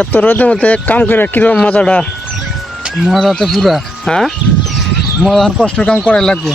এত রোদের মধ্যে কাম করে কীরকম মজাটা? মজা তো পুরা। হ্যাঁ? মজা আর কষ্ট কাম করাই লাগবে।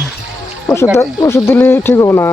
ওষুধ ওষুধ দিলে ঠিক হব না?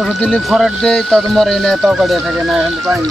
ওষুধ দিলে ফরাট দেয় তা তো মরে না তাও কাটিয়ে থাকে না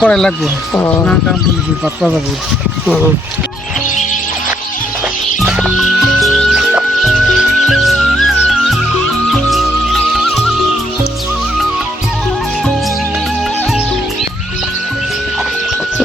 করাই লাগবে। ও, কাম করলে পাত্তা যাবে।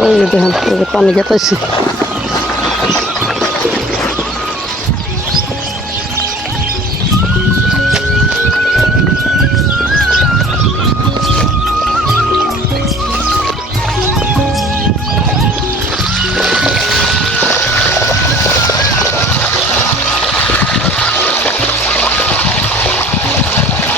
দেখেন পানি গেতাইছি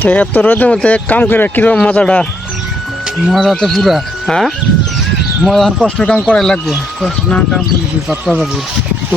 তো এত রোদের মধ্যে কাম করে কীরকম মজাটা? মজা তো পুরা। হ্যাঁ? মজা কষ্ট কাম করাই লাগবে। কষ্ট না কাম করলে পাত্তা যাবে। তো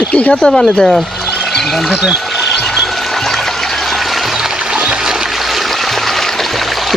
কি খেতে পানি দেওয়া ধান খেতে।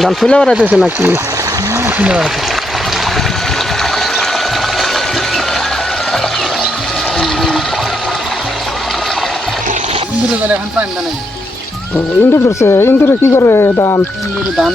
ধান ফুলে বেড়াইতেছে নাকি? শুনে বেড়াতে ইন্দুরে বেলা এখন দানে ও, ইন্দুর করছে ইন্দুরে কি করে ইন্দুরে ধান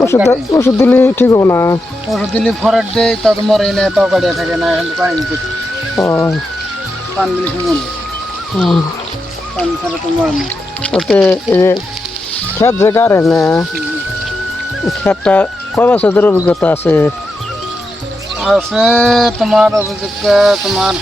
ওষুধ ওষুধ দিলে ঠিক হব না। ওষুধ দিলে ফরাট দেয় তা তো মরে না তাও কাটিয়ে থাকে না এখন পানি ও। পানি দিলে শুনুন ও। পানি ছাড়া তো মরে না। ওতে খেত যে গাড়ে না খেতটা কয় বছর ধরে অভিজ্ঞতা আছে? আছে তোমার অভিযোগ তোমার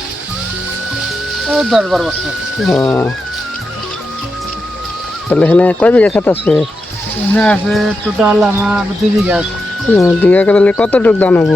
দশ বারো বছর। ও। তাহলে এখানে কয় বিঘা খেত আছে? আছে টোটাল আমার দুই বিঘা আছে। ও, বিঘা তাহলে কতটুক ধান হব?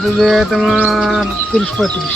দুই বিঘা তোমার তিরিশ পঁয়ত্রিশ।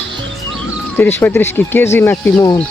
তিরিশ পঁয়ত্রিশ কি কেজি না কি মন?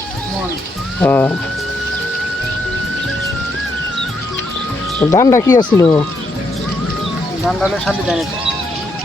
ধানটা কি এটা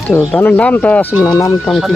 তো ধানের নামটা আসল না নাম টাম কি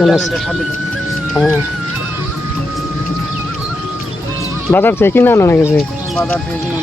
বাজার থেকে কিনে আনা না গেছে বাজার থেকে কিনে।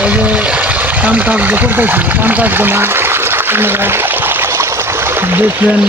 এই যে কাম কাজ যে করতেছি কাম কাজ না আপনারা দেখবেন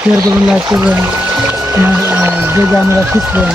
শেয়ার করবেন লাইক করবেন যে আমরা শিখবেন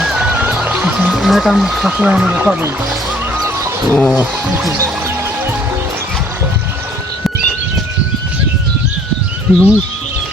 অনেক কাম সবসময় আমাদের পাবেন ও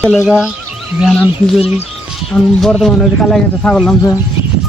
ছেলেগা ধ্যান আমি কী করি আমি বর্তমানে যে কালাই খেতে ছাগল নামছে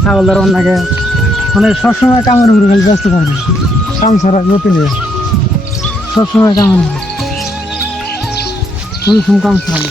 ছাগল ধর অন্যকে মানে সবসময় কামের উপরে খালি ব্যস্ত থাকে। কাম ছাড়া গতি সবসময় কামের উপরে কোন সময় কাম ছাড়া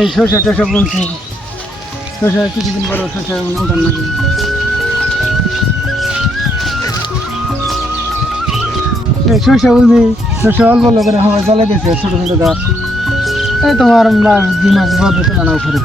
এই শসা টসা বলছে। শসা কিছুদিন পরে শসা উঠান নাকি শসা গেছে। এই তোমার মাস দুই মাস বাদে চালানো করে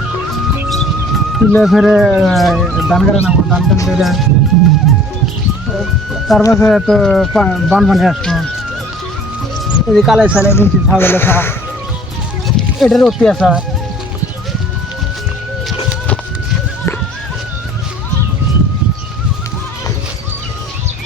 তুলে ফেরে আহ, ধান কাটে না ধান টান করে তার পাশে তো বান পানি আসব এই কালাই সালে বুঝছি ছাগলে খা এটার অত্যাচার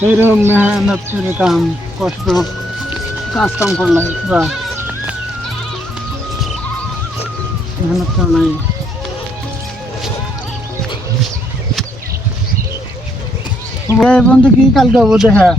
এইরকম মেহনত করে কাম, কষ্ট, কাজ কাম করলাই বা মেহনত করলাই বন্ধু, কি কালকে হব দেখা?